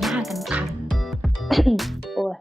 หน้ากันค่ะ โอ้ย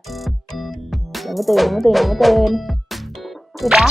ยังไม่ตื่นยังไม่ตื่นยังไม่ตื่นคือดะ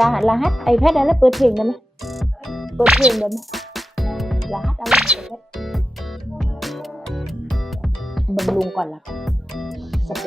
รหัสรหัสไอแพดอะไรเปิดเพลงได้ไหมเปิดเพลงได้ไหม รหัสอะไรเปิดเพลงบำรุงก่อนละกันสเป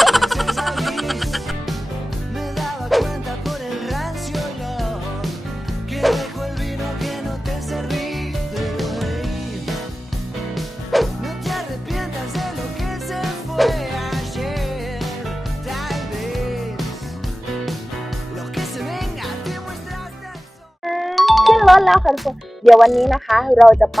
นรถแล้วค่ะทุกคนเดี๋ยววันนี้นะคะ เราจะไป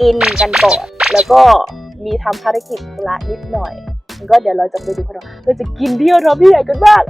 กินกันก่อนแล้วก็มีทำภารกิจธุระนิดหน่อยแล้วก็เดี๋ยวเราจะไปดูกันว่าเราจะกินเที่ยวทำที่ไหนกันบ้าง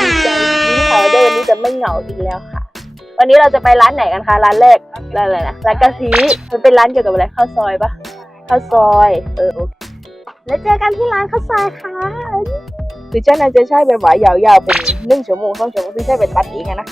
ดีใจนี่ค่ะว่าเดี๋ยววันนี้จะไม่เหงาอีกแล้วค่ะ วันนี้เราจะไปร้านไหนกันคะร้านแรกร้านอะไรนะร้านกะทิมันเป็นร้านเกี่ยวกับอะไรข้าวซอยปะข้าวซอยเออโอเคแล้วเจอกันที่ร้านข้าวซอยค่ะคือเจ้านั้นจะใช่แบบว่ายาวๆเป็นหนึ่งชั่วโมงสองชั่วโมงคือใช่เป็นตัดเองอะนะ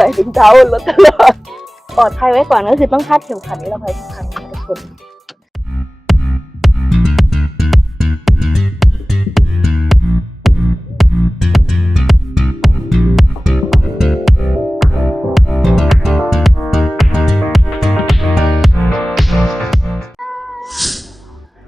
ใส่ถุงเท้าบนรถตลอดปลอดภัยไว้ก่อนก็คือต้องคาดเข็มขัดนิรภัยทุกครั้งนะคะทุกคน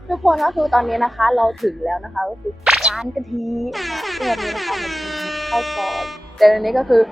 ทุกคนก็คือตอนนี้นะคะ เราถึงแล้วนะคะก็คือร้านกะทินะคะซึ่งนนี้นะคะมันมีข้าวซอยแต่อันนี้ก็คือ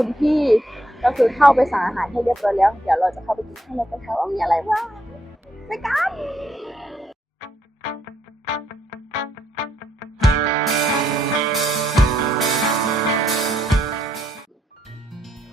คุณพี่ก็คือเข้าไปสั่งอาหารให้เรียบร้อยแล้ว เดี๋ยวเราจะเข้าไปกินข้างในกันค่ะว่ามีอะไรบ้างไปกัน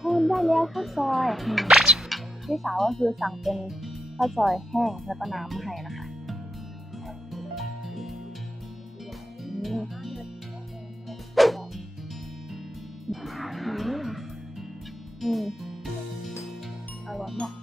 คุณได้แล้วข้าวซอยพี่สาวก็คือสั่งเป็นข้าวซอยแห้งแล้วก็น้ำมาให้นะคะ อืมอร่อยมาก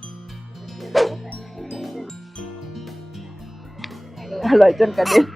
อร่อยจนกระเด็น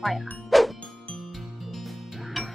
ไม่ค่ะ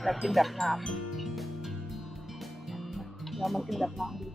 เรากินแบบน้ำเรามากินแบบน้ำดี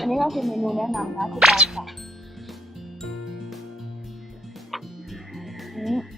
อันนี้ก็คือเมนูแนะนำนะที่ร้านค่ะ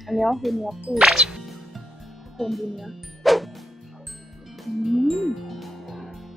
อันนี้ก็คือเนื้อปื่อยคนดูเนื้อ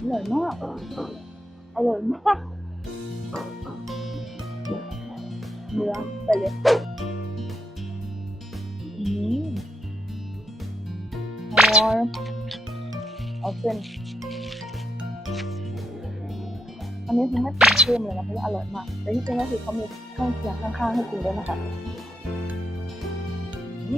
อร่อยมาก อร่อยมาก เนื้อไปเลยอืมอร่อยเอาเส้นอันนี้คือไม่ปรุงเพิ่มเลยนะเพราะว่าอร่อยมาก แต่ที่จริงก็คือเขามีเครื่องเคียงข้างๆให้กินด้วยนะคะ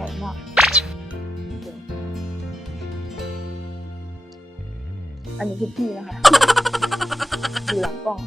ร่อยมากอันนี้คือพี่นะคะดูหลังกล้อง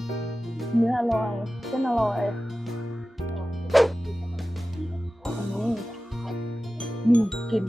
เนื้ออร่อยเส้นอร่อยอืมนี่กิน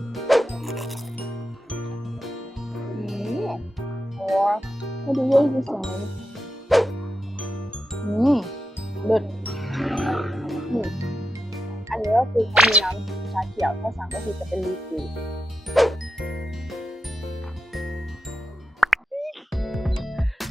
อืมโอ้ให้ดูเยอะที่สุดเลย นนี้ก็คือเขามีน้ำชาเขียวถ้าสั่งก็คือจะเป็นลีฟู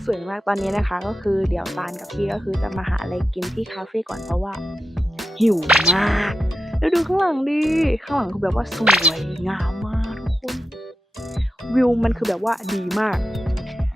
สวยมากตอนนี้นะคะก็คือเดี๋ยวตาลกับพี่ก็คือจะมาหาอะไรกินที่คาเฟ่ก่อนเพราะว่า หิวมาก แล้วดูข้างหลังดิข้างหลังคือแบบว่าสวยงามมากทุกคน วิวมันคือแบบว่าดีมาก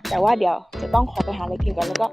แต่ว่าเดี๋ยวจะต้องขอไปหาอะไรกินก่อนแล้วก็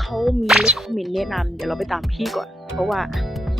เขามีเลคคอมเมนต์แนะนำเดี๋ยวเราไปตามพี่ก่อน เพราะว่า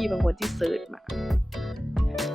พี่เป็นคนที่เซิร์ชมา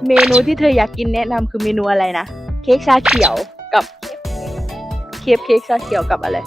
เมนูที่เธออยากกินแนะนำคือเมนูอะไรนะ เค้กชาเขียวกับเคฟเค้กชาเขียวกับอะไร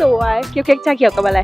สวยเคฟเค้กชาเขียวกับอะไร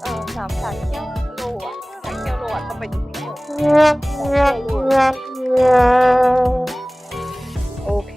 เออสามสายเที่ยวโลอะสายเที่ยวโลอะต้องไปดูโลโอเค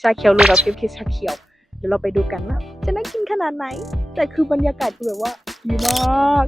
ชาเขียวรูกับเคฟเค้กชาเขียวเดี๋ยวเราไปดูกันว่าจะน่ากินขนาดไหน แต่คือบรรยากาศคือแบบว่าดีมาก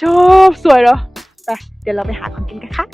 ชอบสวยเหรอไปเดี๋ยวเราไปหาของกินกันค่ะ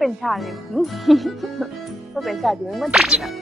เป็นชาเลยไม่เป็นชาจริงม่มันดีนะ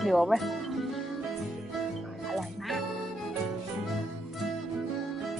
เหนียวไหมอร่อยมาก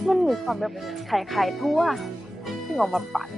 มันมีความแบบไข่ไข่ทั่วที่ออกมาปั่น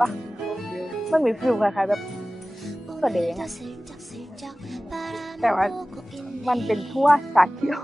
ปะมันมีฟิลคล้ายๆแบบถั่วแดงอะแต่ว่ามันเป็นทั่วชาเขียว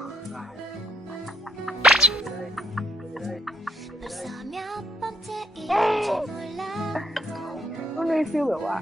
มันมีฟิลแบบว่า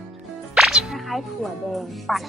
คล้ายๆถั่วแดงปั่น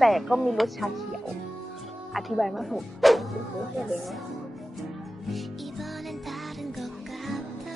แต่ก็มีรสชาเขียว อธิบายไม่ถูก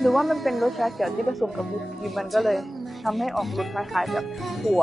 หรือว่ามันเป็นรสชาเขียวที่ผสมกับวิสกี้มันก็เลยทำให้ออกรสคล้ายๆแบบถั่ว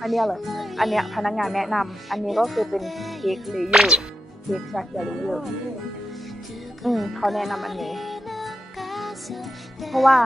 อันนี้อร่อยอันเนี้ยพนักงานแนะนำอันนี้ก็คือเป็นเค้กเลเยอร์เค้กชาเขียวเลเยอร์อืมเขาแนะนำอันนี้ เพราะว่า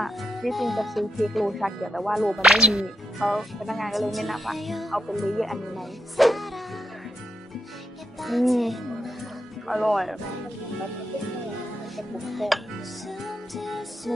ที่จริงจะซื้อเค้กโรชาเขียวแต่ว่าโรมันไม่มีเขาพนักงานก็เลยแนะนำว่าเอาเป็นเลเยอร์อันนี้ไหมอืมอร่อยไม่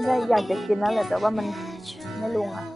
ใช่อยากจะกินนั่นแหละแต่ว่ามันไม่ลงอะ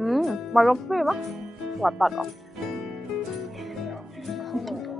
อืมมาลงพี่มั้งหวานตัดออก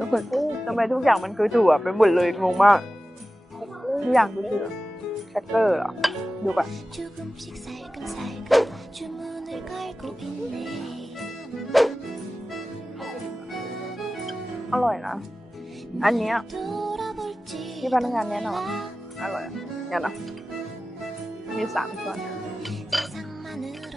ทุกคนทำไมทุกอย่างมันคือถั่วไปหมดเลยงงมากทุกอย่างคือถั่วแคคเกอร์เหรอ ดูก่อนอร่อยนะ อันเนี้ยที่พนักงานแนะนำอร่อยเนี่ยนะมีสามคน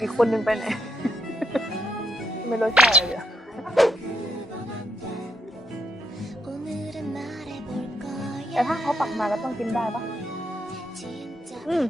อีกคนนึงไปไหน ไม่รู้ใจเลย แต่ถ้าเขาปักมาเราต้องกินได้ปะอืม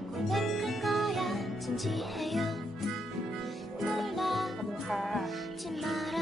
ขอบคุณค่ะ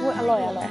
อุ้ยอร่อยอร่อย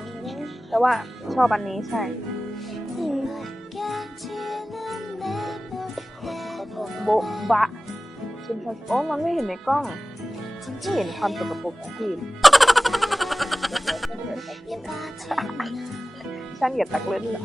แต่ว่าชอบอันนี้ใช่โบบะชิมชาโอ้มันไม่เห็นในกล้องไม่เห็นความสกปรกของพี่ฉันอย่าตักเล่นหรอ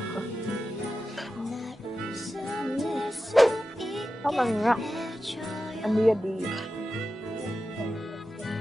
ชอบอันเนี้ยอันนี้ดี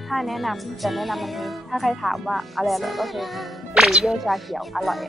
ถ้าแนะนำจะแนะนำอันนี้ ถ้าใครถามว่าอะไรอร่อยก็คือเลเยอร์ชาเขียวอร่อย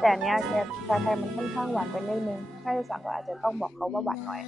แต่เนี้ยแค่ชาไทยมันค่อนข้างหวานไปนิดนึง ถ้าจะสั่งก็อาจจะต้องบอกเขาว่าหวานหน่อย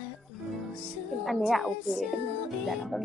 อันนี้ยโอเคแต่อันนั้น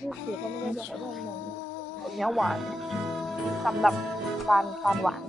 นี่คือเขาไม่ได้บอกว่าหวานอันเนี้ยหวานสำหรับฟานฟานหวาน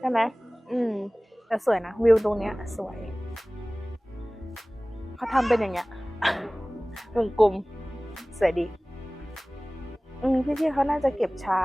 ใช่ไหมอืมแต่สวยนะ วิวตรงเนี้ย สวย เขาทำเป็นอย่างเงี้ยวงกลมสวยดี อืมพี่ๆเขาน่าจะเก็บชา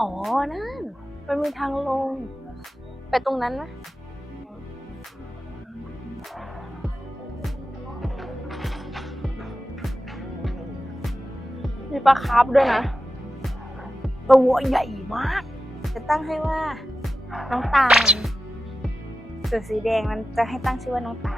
อ๋อ นั่น มันมีทางลง ไปตรงนั้นนะมีปลาคาร์ฟด้วยนะ ตัวใหญ่มาก จะตั้งให้ว่า น้องตาล ส่วนสีแดงมันจะให้ตั้งชื่อว่าน้องตา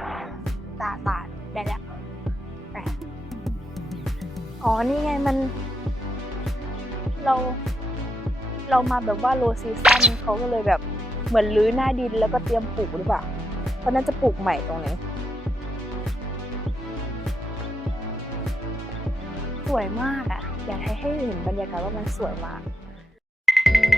ตาตาได้แล้วไปอ๋อนี่ไงมัน เรา เรามาแบบว่าโลซีซั่นเขาก็เลยแบบเหมือนรื้อหน้าดินแล้วก็เตรียมปลูกหรือเปล่า เพราะน่าจะปลูกใหม่ตรงนี้สวยมากอะ่ะอยากให้ให้เห็นบรรยากาศว่ามันสวยมาก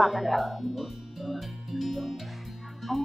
ฝากกันแบบอ๋อ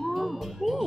นี่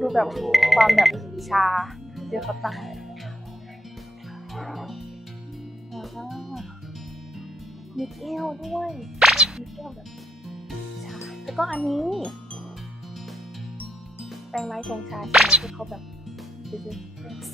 ดูแบบความแบบชาเดี๋ยวเขาตั้งมีแก้วด้วยมีแก้วแบบชา แล้วก็อันนี้ แปรงไม้ชงชาใช่ไหมที่เขาแบบดู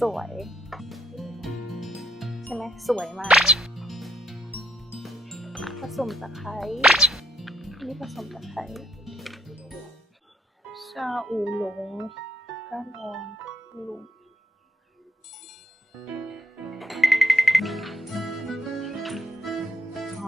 สวย ใช่ไหมสวยมากผสมตะไคร้ นี่ผสมกับไทยชาอูหลงก้านออนลุง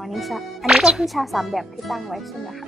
อันนี้ชาอันนี้ก็คือชาสามแบบที่ตั้งไว้ใช่ไหมคะ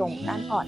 ลง 있네 ก้านอ่อน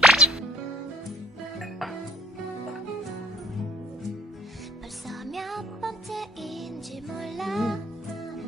벌써 몇 번째인지 몰라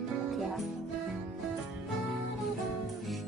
โอเคนะ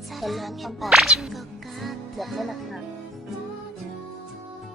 사랑에 별로 안 빠진 것 แบบไม่ 같아 หนักหนัก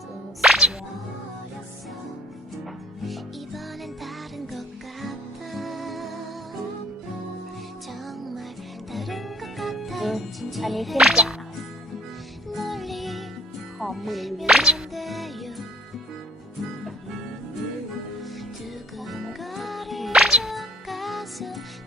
เจนเซีย 이번엔 다른 것 같아 정말 다른 것 อืม 같아 อันนี้ 진지해 ขึ้นจ่า 멀리 ห อมมืออยู่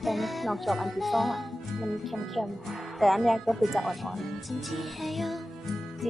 แต่ลองจอบอันที่สองอะ มันเค็มๆ แต่อันแรกก็คือจะอ่อนๆจิ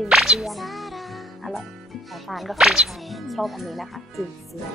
วเซียนอร่อยของฟานก็คือชอบอันนี้นะคะจิวเซียน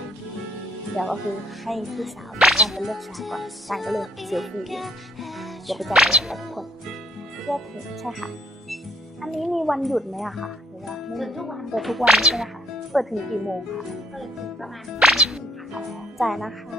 เดี๋ยวก็คือให้พี่สาวต้องไปเลือกชาก่อนชาก็เลือกเซียวฟีเดี๋ยวไปจัดการทุกคนเลือกใช่ค่ะ อันนี้มีวันหยุดไหมอะค่ะ เปิดทุกวันใช่ไหมคะเปิดถึงกี่โมงคะเปิดถึงประมาณหนึ่งค่ะจ่ายนะคะ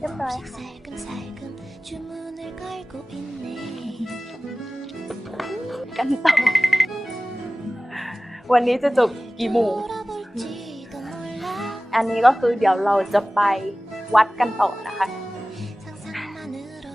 เรียบร้อยค่ะกันต่อ วันนี้จะจบกี่โมงอันนี้ก็คือเดี๋ยวเราจะไป วัดกันต่อนะคะ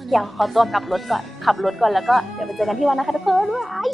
เดี๋ยวขอตัวกลับรถก่อนขับรถก่อนแล้วก็เดี๋ยวไปเจอกันที่วันนะคะทุกคนด้วย